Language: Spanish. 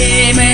nadie me